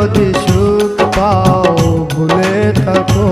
যদি সুখ পাও, ভুলে থাকো।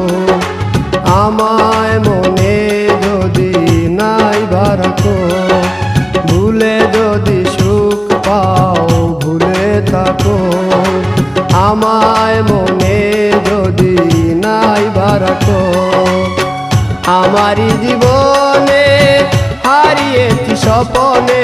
আমায় মনে যদি নাই বারাকো ভুলে যদি সুখ পাও, ভুলে থাকো। আমায় মনে যদি নাই বারাকো আমারি জীবনে হারিয়েছি স্বপনে।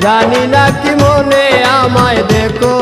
জানি না কি মনে আমায় দেখো।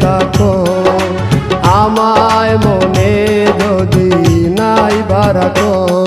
থাকো। আমায় মনে যদি নাই বারাকো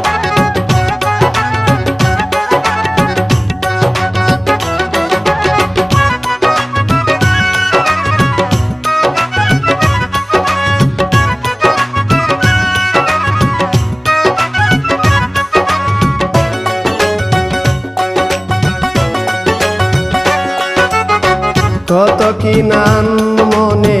কত কি নান মনে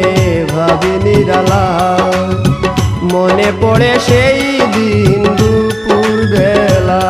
ভাবি নিরালা। মনে পড়ে সেই দিন দুপুর বেলা।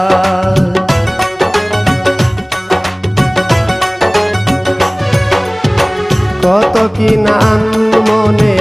কত কি নান মনে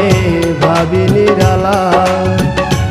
ভাবি নিরালা।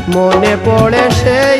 মনে পড়ে সেই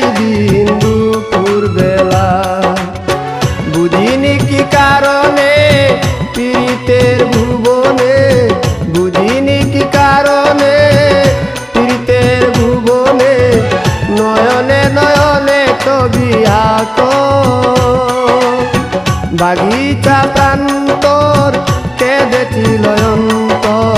বাগিচা প্রান্তর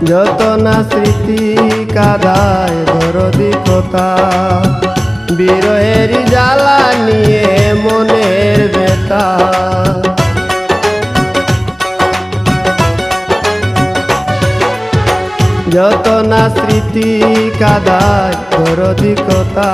যত না স্মৃতি কাদায় দরদি কথা বিরহের জ্বালা নিয়ে মনের বেতা যত না স্মৃতি কাদায় দরদি কথা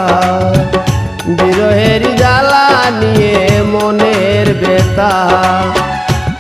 বিরহের জ্বালা নিয়ে মনের বেতা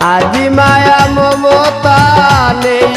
আজি মায়া মমতা নেই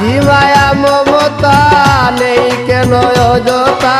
আজি মায়া মমতা নেই কেন অযথা?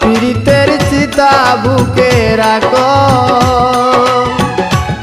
পীড়িতের চিতা বুকে রাখো।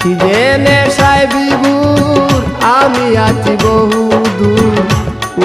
কি জেনে সাই বিভুর, আমি আছি বহু দূর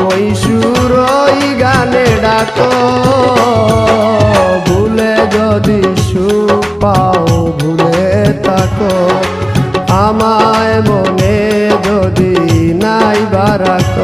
ওই সুর ওই গানে ডাকো। ভুলে যদি সুখ পাও, ভুলে থাকো। আমায় মনে যদি নাই বারাকো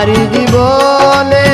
আমার জীবনে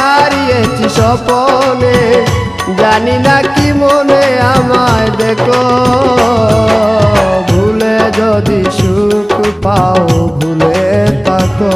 হারিয়েছি সপনে জানি না কি মনে আমায় দেখো। ভুলে যদি সুখ পাও, ভুলে থাকো।